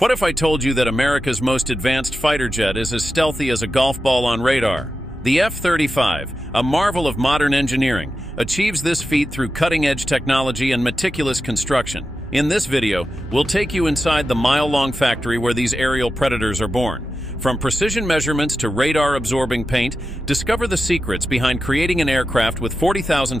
What if I told you that America's most advanced fighter jet is as stealthy as a golf ball on radar? The F-35, a marvel of modern engineering, achieves this feat through cutting-edge technology and meticulous construction. In this video, we'll take you inside the mile-long factory where these aerial predators are born. From precision measurements to radar-absorbing paint, discover the secrets behind creating an aircraft with 40,000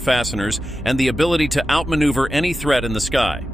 fasteners and the ability to outmaneuver any threat in the sky.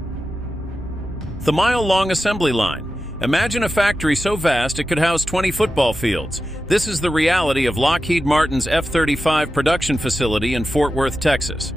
The mile-long assembly line. Imagine a factory so vast it could house 20 football fields. This is the reality of Lockheed Martin's F-35 production facility in Fort Worth, Texas.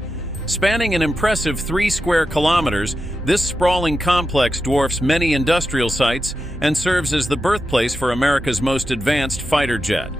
Spanning an impressive three square kilometers, this sprawling complex dwarfs many industrial sites and serves as the birthplace for America's most advanced fighter jet.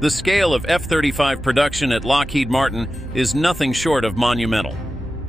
The scale of F-35 production at Lockheed Martin is nothing short of monumental.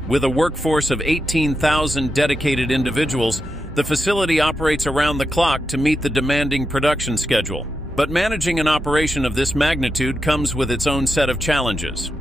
With a workforce of 18,000 dedicated individuals, the facility operates around the clock to meet the demanding production schedule. But managing an operation of this magnitude comes with its own set of challenges.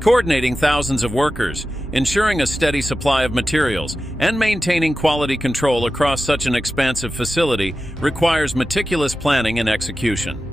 Coordinating thousands of workers, ensuring a steady supply of materials, and maintaining quality control across such an expansive facility requires meticulous planning and execution.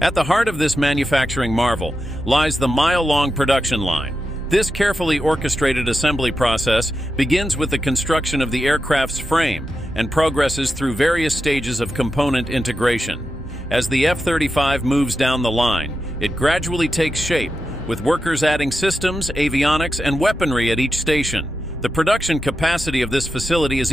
At the heart of this manufacturing marvel lies the mile-long production line, this carefully orchestrated assembly process begins with the construction of the aircraft's frame and progresses through various stages of component integration. As the F-35 moves down the line, it gradually takes shape, with workers adding systems, avionics, and weaponry at each station. The production capacity of this facility is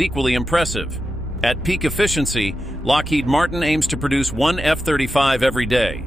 equally impressive. At peak efficiency, Lockheed Martin aims to produce one F-35 every day.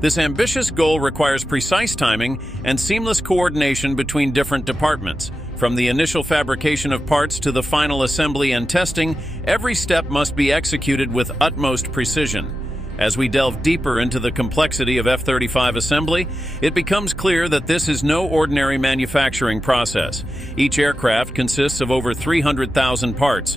This ambitious goal requires precise timing and seamless coordination between different departments. From the initial fabrication of parts to the final assembly and testing, every step must be executed with utmost precision. As we delve deeper into the complexity of F-35 assembly, it becomes clear that this is no ordinary manufacturing process. Each aircraft consists of over 300,000 parts,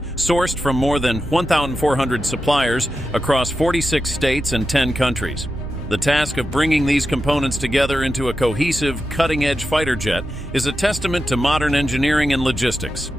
sourced from more than 1,400 suppliers across 46 states and 10 countries. The task of bringing these components together into a cohesive, cutting-edge fighter jet is a testament to modern engineering and logistics.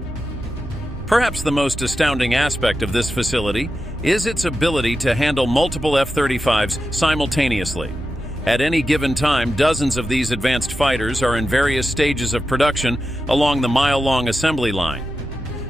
Perhaps the most astounding aspect of this facility is its ability to handle multiple F-35s simultaneously. At any given time, dozens of these advanced fighters are in various stages of production along the mile-long assembly line.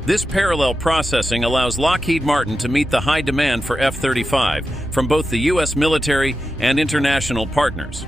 This parallel processing allows Lockheed Martin to meet the high demand for F-35 from both the U.S. military and international partners.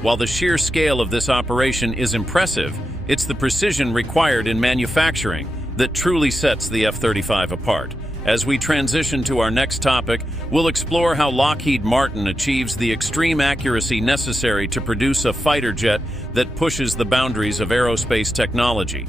While the sheer scale of this operation is impressive, it's the precision required in manufacturing that truly sets the F-35 apart. As we transition to our next topic, we'll explore how Lockheed Martin achieves the extreme accuracy necessary to produce a fighter jet that pushes the boundaries of aerospace technology.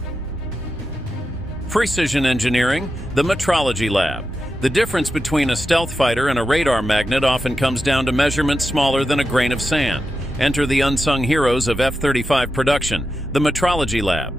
Precision Engineering, the Metrology Lab. The difference between a stealth fighter and a radar magnet often comes down to measurements smaller than a grain of sand. Enter the unsung heroes of F-35 production, the Metrology Lab.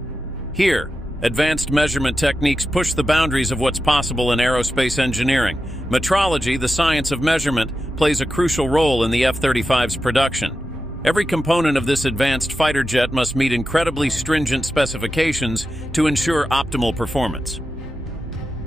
Here, advanced measurement techniques push the boundaries of what's possible in aerospace engineering. Metrology, the science of measurement, plays a crucial role in the F-35's production. Every component of this advanced fighter jet must meet incredibly stringent specifications to ensure optimal performance.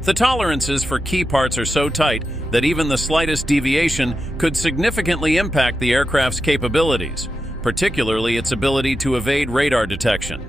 The tolerances for key parts are so tight that even the slightest deviation could significantly impact the aircraft's capabilities, particularly its ability to evade radar detection.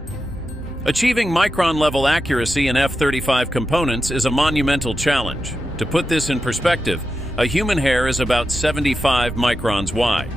Achieving micron-level accuracy in F-35 components is a monumental challenge. To put this in perspective, a human hair is about 75 microns wide.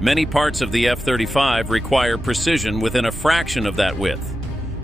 Many parts of the F-35 require precision within a fraction of that width.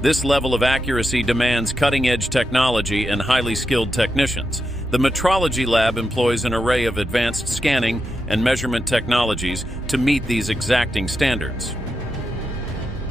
This level of accuracy demands cutting-edge technology and highly skilled technicians. The Metrology Lab employs an array of advanced scanning and measurement technologies to meet these exacting standards.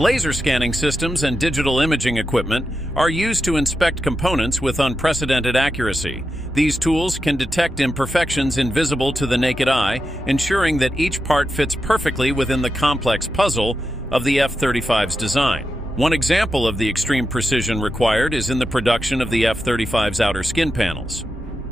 Laser scanning systems and digital imaging equipment are used to inspect components with unprecedented accuracy. These tools can detect imperfections invisible to the naked eye, ensuring that each part fits perfectly within the complex puzzle of the F-35's design. One example of the extreme precision required is in the production of the F-35's outer skin panels.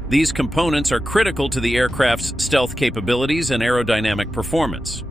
These components are critical to the aircraft's stealth capabilities and aerodynamic performance.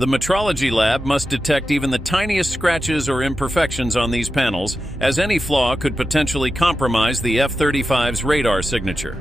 The metrology lab must detect even the tiniest scratches or imperfections on these panels, as any flaw could potentially compromise the F-35's radar signature.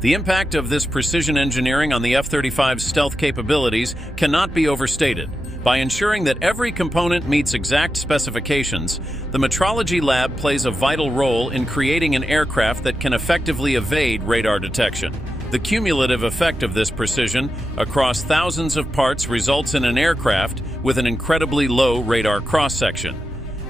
The impact of this precision engineering on the F-35's stealth capabilities cannot be overstated. By ensuring that every component meets exact specifications, the metrology lab plays a vital role in creating an aircraft that can effectively evade radar detection. The cumulative effect of this precision across thousands of parts results in an aircraft with an incredibly low radar cross-section.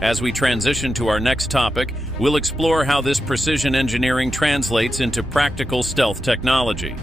As we transition to our next topic, we'll explore how this precision engineering translates into practical stealth technology.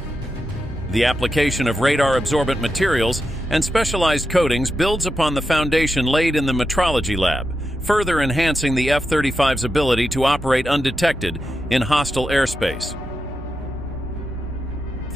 The application of radar-absorbent materials and specialized coatings builds upon the foundation laid in the metrology lab, further enhancing the F-35's ability to operate undetected in hostile airspace.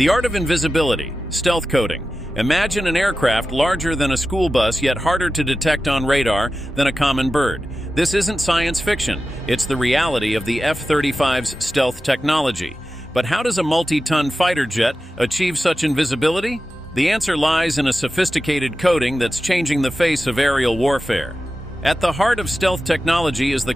The art of invisibility, stealth coating. Imagine an aircraft larger than a school bus yet harder to detect on radar than a common bird. This isn't science fiction, it's the reality of the F-35's stealth technology. But how does a multi-ton fighter jet achieve such invisibility? The answer lies in a sophisticated coating that's changing the face of aerial warfare. At the heart of stealth technology is the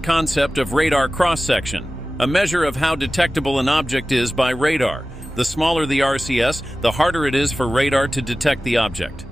concept of radar cross-section, a measure of how detectable an object is by radar. The smaller the RCS, the harder it is for radar to detect the object.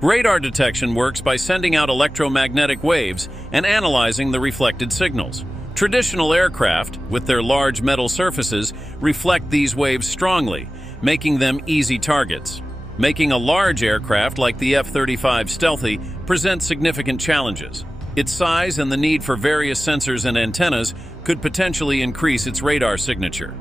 Radar detection works by sending out electromagnetic waves and analyzing the reflected signals. Traditional aircraft, with their large metal surfaces, reflect these waves strongly, making them easy targets. Making a large aircraft like the F-35 Stealthy presents significant challenges. Its size and the need for various sensors and antennas could potentially increase its radar signature.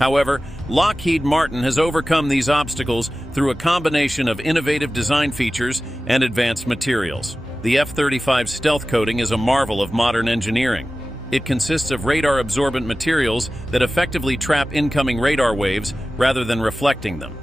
However, Lockheed Martin has overcome these obstacles through a combination of innovative design features and advanced materials. The F-35 stealth coating is a marvel of modern engineering. It consists of radar-absorbent materials that effectively trap incoming radar waves rather than reflecting them.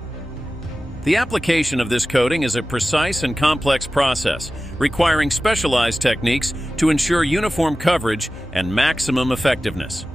The application of this coating is a precise and complex process, requiring specialized techniques to ensure uniform coverage and maximum effectiveness.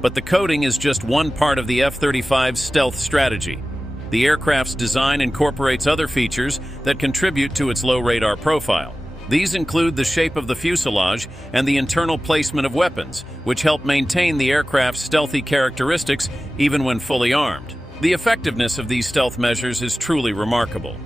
But the coating is just one part of the F-35's stealth strategy. The aircraft's design incorporates other features that contribute to its low radar profile. These include the shape of the fuselage and the internal placement of weapons, which help maintain the aircraft's stealthy characteristics even when fully armed. The effectiveness of these stealth measures is truly remarkable.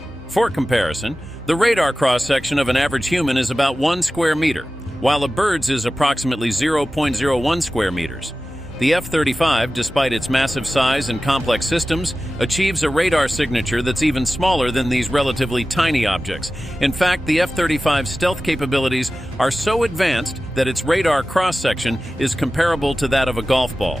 For comparison, the radar cross-section of an average human is about one square meter, while a bird's is approximately 0.01 square meters. The F-35, despite its massive size and complex systems, achieves a radar signature that's even smaller than these relatively tiny objects. In fact, the F-35's stealth capabilities are so advanced that its radar cross-section is comparable to that of a golf ball.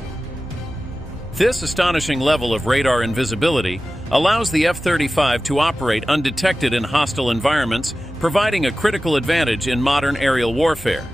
This astonishing level of radar invisibility allows the F-35 to operate undetected in hostile environments, providing a critical advantage in modern aerial warfare.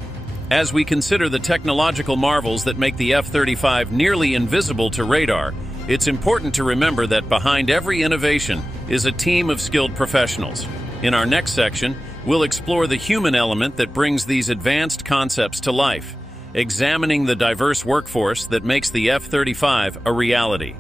As we consider the technological marvels that make the F-35 nearly invisible to radar, it's important to remember that behind every innovation is a team of skilled professionals. In our next section, we'll explore the human element that brings these advanced concepts to life, examining the diverse workforce that makes the F-35 a reality.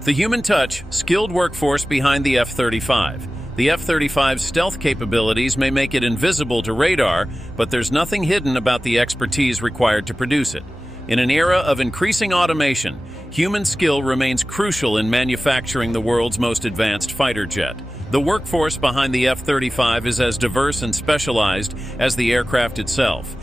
The human touch, skilled workforce behind the F-35. The F-35's stealth capabilities may make it invisible to radar, but there's nothing hidden about the expertise required to produce it. In an era of increasing automation, human skill remains crucial in manufacturing the world's most advanced fighter jet. The workforce behind the F-35 is as diverse and specialized as the aircraft itself,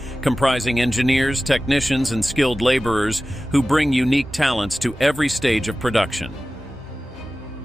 comprising engineers, technicians, and skilled laborers who bring unique talents to every stage of production.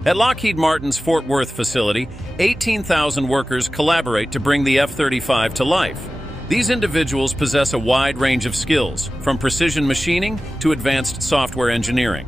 At Lockheed Martin's Fort Worth facility, 18,000 workers collaborate to bring the F-35 to life. These individuals possess a wide range of skills, from precision machining to advanced software engineering.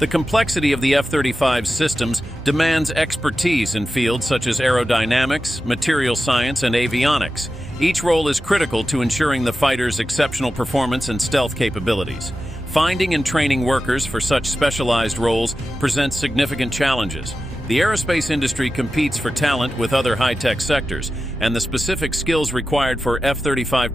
The complexity of the F-35's systems demands expertise in fields such as aerodynamics, material science, and avionics. Each role is critical to ensuring the fighter's exceptional performance and stealth capabilities. Finding and training workers for such specialized roles presents significant challenges. The aerospace industry competes for talent with other high-tech sectors, and the specific skills required for F-35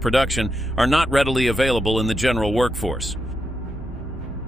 production are not readily available in the general workforce.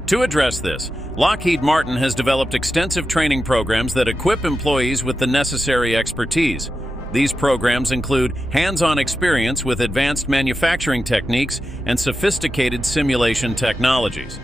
To address this, Lockheed Martin has developed extensive training programs that equip employees with the necessary expertise. These programs include hands-on experience with advanced manufacturing techniques and sophisticated simulation technologies.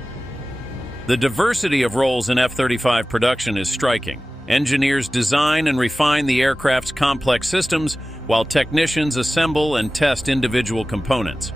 The diversity of roles in F-35 production is striking. Engineers design and refine the aircraft's complex systems, while technicians assemble and test individual components.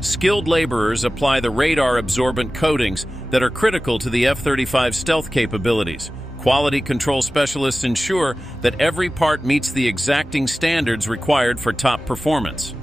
Skilled laborers apply the radar-absorbent coatings that are critical to the F-35's stealth capabilities. Quality control specialists ensure that every part meets the exacting standards required for top performance.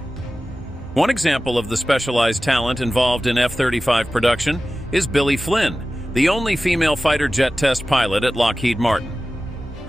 One example of the specialized talent involved in F-35 production is Billy Flynn, the only female fighter jet test pilot at Lockheed Martin.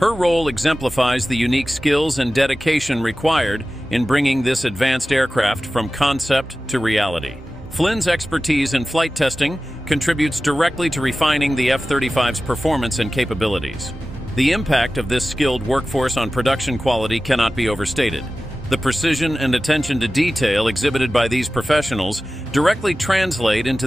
Her role exemplifies the unique skills and dedication required in bringing this advanced aircraft from concept to reality. Flynn's expertise in flight testing contributes directly to refining the F-35's performance and capabilities. The impact of this skilled workforce on production quality cannot be overstated. The precision and attention to detail exhibited by these professionals directly translate into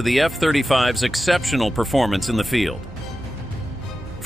the F-35's exceptional performance in the field.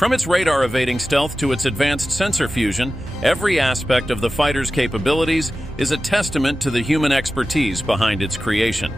From its radar-evading stealth to its advanced sensor fusion, every aspect of the fighter's capabilities is a testament to the human expertise behind its creation.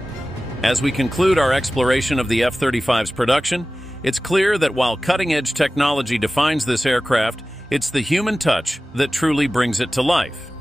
As we conclude our exploration of the F-35's production, it's clear that while cutting-edge technology defines this aircraft, it's the human touch that truly brings it to life.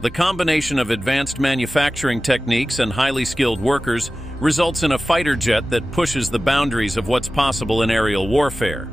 The combination of advanced manufacturing techniques and highly skilled workers results in a fighter jet that pushes the boundaries of what's possible in aerial warfare.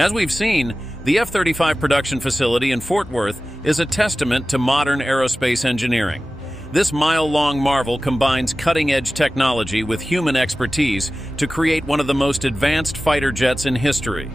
As we've seen, the F-35 production facility in Fort Worth is a testament to modern aerospace engineering. This mile-long marvel combines cutting-edge technology with human expertise to create one of the most advanced fighter jets in history.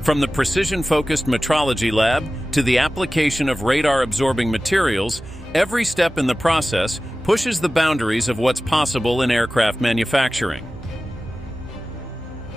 From the precision-focused metrology lab to the application of radar-absorbing materials, every step in the process pushes the boundaries of what's possible in aircraft manufacturing.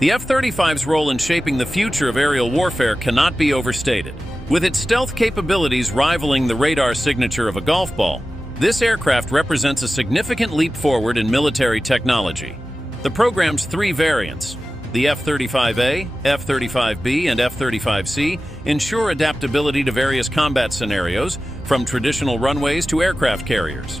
The F-35's role in shaping the future of aerial warfare cannot be overstated. With its stealth capabilities rivaling the radar signature of a golf ball, this aircraft represents a significant leap forward in military technology. The program's three variants, the F-35A, F-35B, and F-35C, ensure adaptability to various combat scenarios, from traditional runways to aircraft carriers.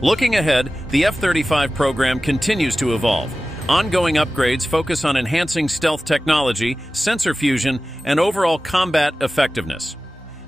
Looking ahead, the F-35 program continues to evolve, Ongoing upgrades focus on enhancing stealth technology, sensor fusion, and overall combat effectiveness.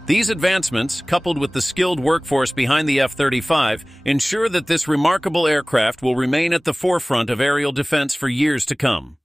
These advancements, coupled with the skilled workforce behind the F-35, ensure that this remarkable aircraft will remain at the forefront of aerial defense for years to come.